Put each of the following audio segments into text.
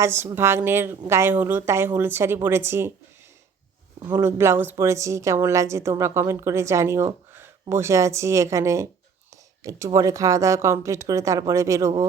আজ ভাগ্নের গায়ে হলুদ, তাই হলুদ শাড়ি পরেছি। হলুদ ব্লাউজ পরেছি। কেমন লাগছে তোমরা কমেন্ট করে জানিও। বসে আছি এখানে। একটু পরে খাওয়া দাওয়া কমপ্লিট করে তারপরে বেরোবো।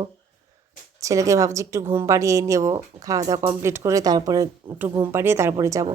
ছেলেকে ভাবছি একটু ঘুম পাড়িয়ে নেব। খাওয়া দাওয়া কমপ্লিট করে তারপরে একটু ঘুম পাড়িয়ে তারপরে যাব।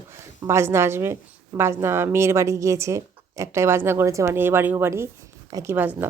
বাজনা আসবে। বাজনা, মেয়ের বাড়ি গিয়েছে। একটাই বাজনা করেছে মানে এ বাড়ি ও বাড়ি একই বাজনা।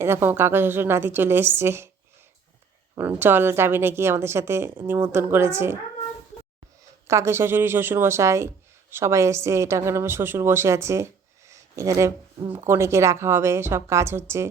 এরকম কাকা শ্বশুর নাতি চলে এসছে। চল যাবি নাকি আমাদের সাথে নিমন্ত্রণ করেছে। কাকে শ্বশুরি শ্বশুর মশাই সবাই এসছে এটা আমার শ্বশুর বসে আছে। এখানে কনেকে রাখা হবে, সব কাজ হচ্ছে।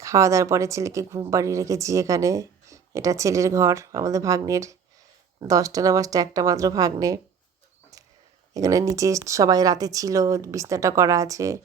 খাওয়া দাওয়ার পরে ছেলেকে ঘুম পাড়িয়ে রেখেছি এখানে। এটা ছেলের ঘর, আমাদের ভাগ্নের। দশটা না পাঁচটা, একটা মাত্র ভাগ্নে। এখানে নিচে সবাই রাতে ছিল, বিছনাটা করা আছে।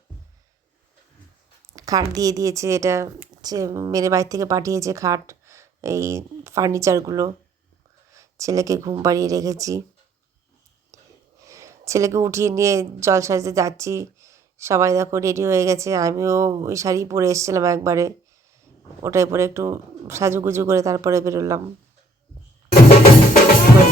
খাট দিয়ে দিয়েছে, এটা মেরে বাইরে থেকে পাঠিয়েছে খাট, এই ফার্নিচারগুলো ছেলেকে ঘুম পাড়িয়ে রেখেছি। ছেলেকে উঠিয়ে নিয়ে জল সাজতে যাচ্ছি। সবাই দেখো রেডি হয়ে গেছে। আমিও ওই শাড়ি পরে এসেছিলাম একবারে। ওটাই পরে একটু সাজুগুজু করে তারপরে বেরোলাম।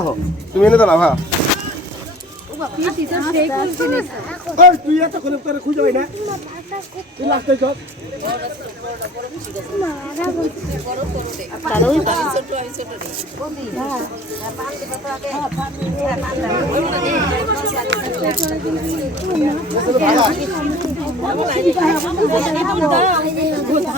হো। তুমি এনে দাঁড়াও, হ্যাঁ। তুই এত করে খুঁজে পাই না? তুই last এ চল।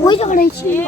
ওই জায়গাটাই ছিল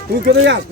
তুই কোথায় যাস?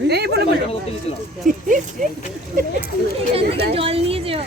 জল নিয়ে যাও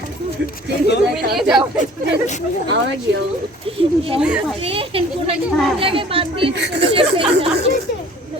নিয়ে যাও আমরা দিয়ে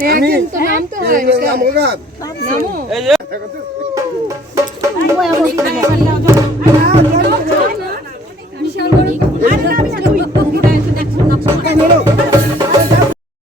বেটা। মাছ আমি এই যে আমগো গাছ। এই যে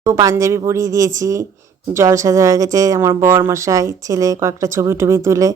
তো পাঞ্জাবি পরিয়ে দিয়েছি। জল সাজা হয়ে গেছে। আমার বর মশাই ছেলে কয়েকটা ছবি টবি তুলে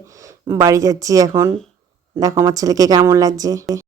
বাড়ি যাচ্ছি এখন। দেখো আমার ছেলেকে কেমন লাগছে।